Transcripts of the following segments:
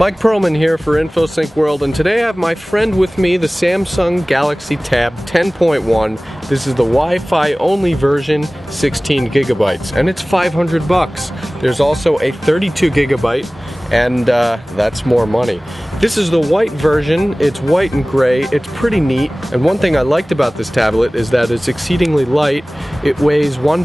Mike Perlman here for InfoSync World, and today I have my friend with me, the Samsung Galaxy Tab 10.1. This is the Wi-Fi only version, 16 gigabytes, and it's 500 bucks. There's also a 32 gigabyte, and uh, that's more money. This is the white version. It's white and gray. It's pretty neat. And one thing I liked about this tablet is that it's exceedingly light. It weighs one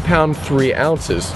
pound three ounces.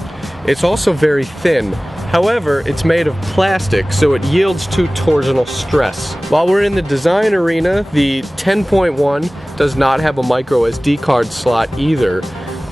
It's also very thin. However, it's made of plastic, so it yields to torsional stress. While we're in the design arena, the 10.1 does not have a micro SD card slot either,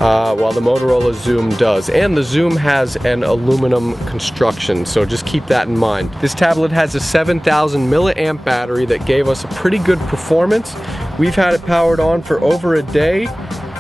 uh, while the Motorola Xoom does. And the Xoom has an aluminum construction, so just keep that in mind. This tablet has a 7000 milliamp battery that gave us a pretty good performance. We've had it powered on for over a day,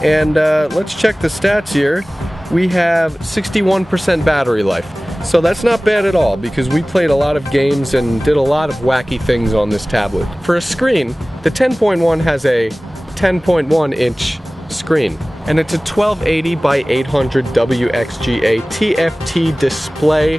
and uh, let's check the stats here. We have 61% battery life. So that's not bad at all because we played a lot of games and did a lot of wacky things on this tablet. For a screen, the 10.1 has a 10.1 inch screen and it's a 1280 by 800 WXGA TFT display.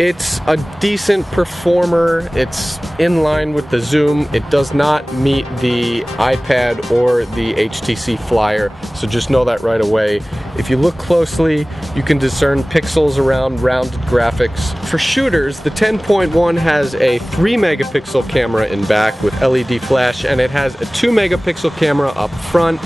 It's a decent performer. It's in line with the Xoom. It does not meet the iPad or the HTC Flyer, so just know that right away. If you look closely, you can discern pixels around rounded graphics. For shooters, the 10.1 has a 3 megapixel camera in back with LED flash, and it has a 2 megapixel camera up front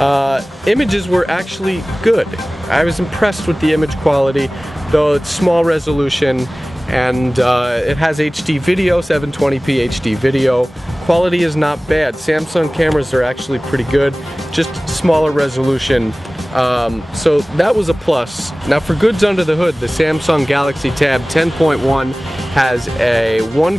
uh, images were actually good. I was impressed with the image quality, though it's small resolution and uh, it has HD video, 720p HD video. Quality is not bad. Samsung cameras are actually pretty good, just smaller resolution. Um, so that was a plus. Now for goods under the hood, the Samsung Galaxy Tab 10.1 has a 1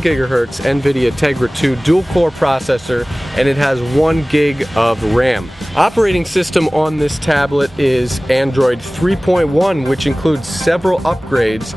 gigahertz NVIDIA Tegra 2 dual core processor and it has 1 gig of RAM. Operating system on this tablet is Android 3.1 which includes several upgrades.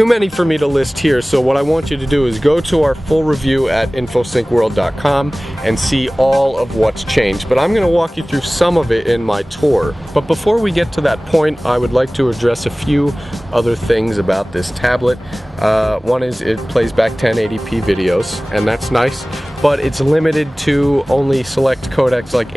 Too many for me to list here so what I want you to do is go to our full review at infosyncworld.com and see all of what's changed. But I'm going to walk you through some of it in my tour. But before we get to that point I would like to address a few other things about this tablet. Uh, one is it plays back 1080p videos, and that's nice, but it's limited to only select codecs like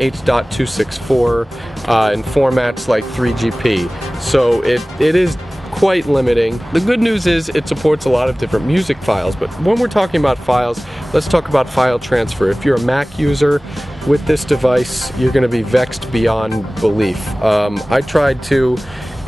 H.264 uh, and formats like 3GP. So it, it is quite limiting. The good news is it supports a lot of different music files, but when we're talking about files, let's talk about file transfer. If you're a Mac user with this device, you're going to be vexed beyond belief. Um, I tried to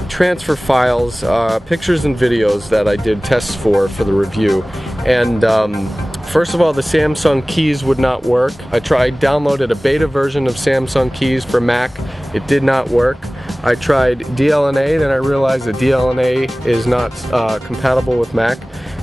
transfer files, uh, pictures and videos that I did tests for for the review. And um, first of all, the Samsung Kies would not work. I tried downloaded a beta version of Samsung Kies for Mac. It did not work. I tried DLNA, then I realized that DLNA is not uh, compatible with Mac.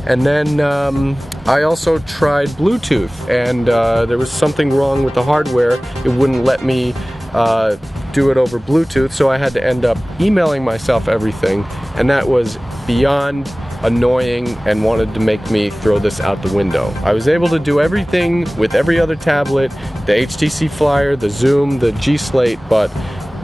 And then um, I also tried Bluetooth, and uh, there was something wrong with the hardware. It wouldn't let me uh, do it over Bluetooth, so I had to end up emailing myself everything, and that was beyond annoying and wanted to make me throw this out the window. I was able to do everything with every other tablet, the HTC Flyer, the Xoom, the G Slate, but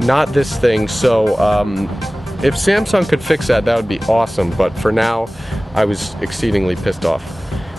not this thing, so um, if Samsung could fix that, that would be awesome, but for now, I was exceedingly pissed off.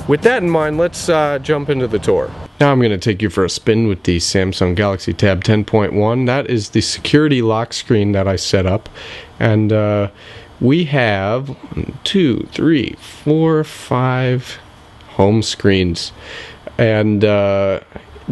With that in mind, let's uh, jump into the tour. Now I'm going to take you for a spin with the Samsung Galaxy Tab 10.1. That is the security lock screen that I set up. And uh, we have two, three, four, five home screens. And uh,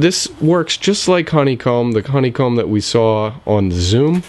this works just like Honeycomb, the Honeycomb that we saw on Xoom,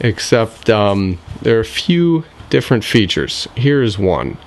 except um, there are a few different features. Here's one.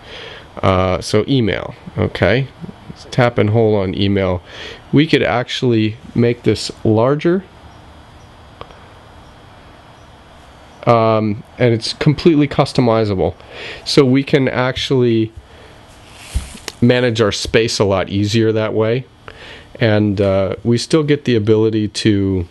Uh, so email, okay? Let's tap and hold on email we could actually make this larger um, and it's completely customizable so we can actually manage our space a lot easier that way and uh, we still get the ability to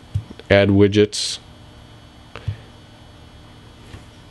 add widgets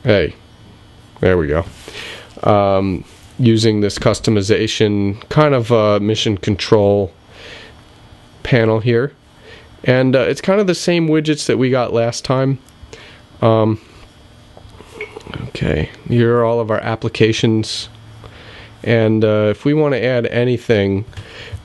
hey there we go um, using this customization kind of uh, mission control panel here. And uh, it's kind of the same widgets that we got last time. Um, okay, here are all of our applications. And uh, if we want to add anything,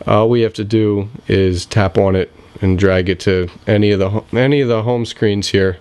all we have to do is tap on it and drag it to any of the any of the home screens here.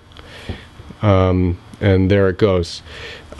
Um, and there it goes.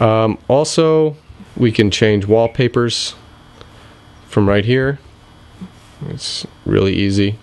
Um, also, we can change wallpapers from right here. It's really easy.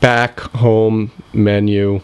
Back, home, menu,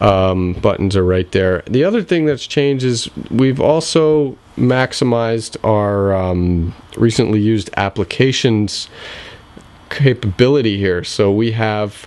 um, buttons are right there. The other thing that's changed is we've also maximized our um, recently used applications capability here. So we have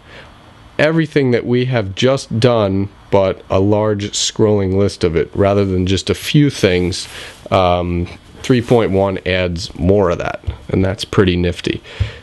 everything that we have just done, but a large scrolling list of it rather than just a few things. Um, 3.1 adds more of that, and that's pretty nifty.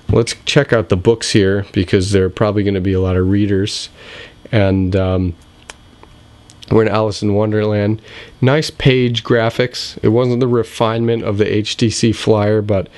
Let's check out the books here because there are probably going to be a lot of readers. And um, we're in Alice in Wonderland. Nice page graphics. It wasn't the refinement of the HTC Flyer, but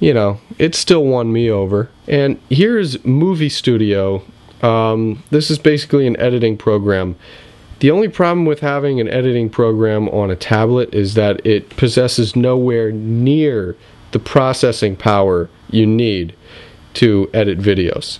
you know, it still won me over. And here's Movie Studio. Um, this is basically an editing program. The only problem with having an editing program on a tablet is that it possesses nowhere near the processing power you need to edit videos.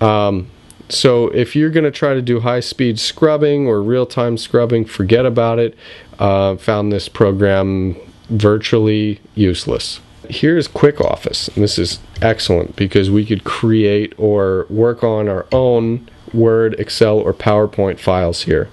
Um, so if you're going to try to do high speed scrubbing or real time scrubbing, forget about it. Uh, found this program virtually useless. Here's Quick Office. This is excellent because we could create or work on our own Word, Excel, or PowerPoint files here.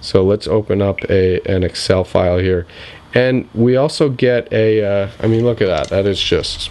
So let's open up a an Excel file here. And we also get a. Uh, I mean, look at that. That is just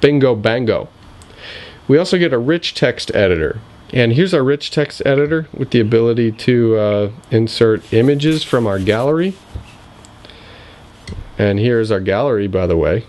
bingo bango. We also get a rich text editor. And here's our rich text editor with the ability to uh, insert images from our gallery. And here's our gallery, by the way.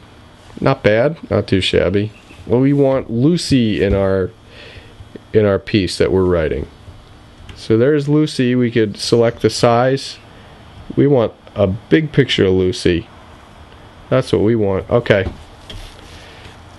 Not bad, not too shabby. Well, we want Lucy in our in our piece that we're writing. So there's Lucy. We could select the size. We want a big picture of Lucy. That's what we want. Okay.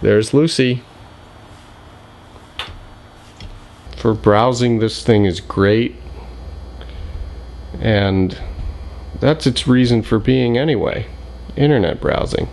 There's Lucy for browsing this thing is great. And that's its reason for being anyway internet browsing.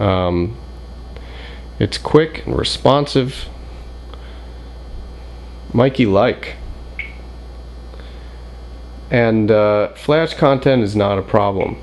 Um, it's quick and responsive. Mikey like. And uh, flash content is not a problem.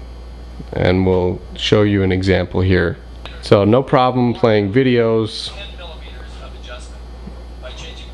And we'll show you an example here. So no problem playing videos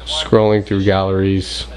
scrolling through galleries.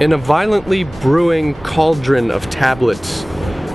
In a violently brewing cauldron of tablets,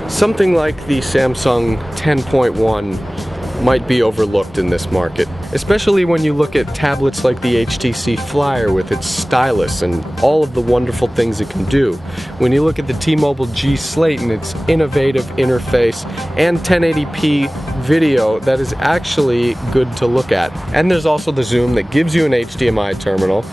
something like the Samsung 10.1 might be overlooked in this market, especially when you look at tablets like the HTC Flyer with its stylus and all of the wonderful things it can do. When you look at the T-Mobile G Slate and its innovative interface and 1080p video that is actually good to look at. And there's also the Xoom that gives you an HDMI terminal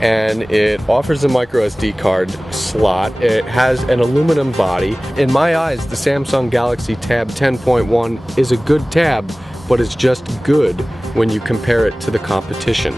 and it offers a micro SD card slot. It has an aluminum body. In my eyes, the Samsung Galaxy Tab 10.1 is a good tab but it's just good when you compare it to the competition.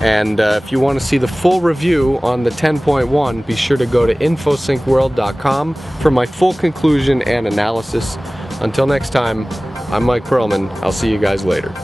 And uh, if you want to see the full review on the 10.1, be sure to go to infosyncworld.com for my full conclusion and analysis. Until next time, I'm Mike Perlman. I'll see you guys later.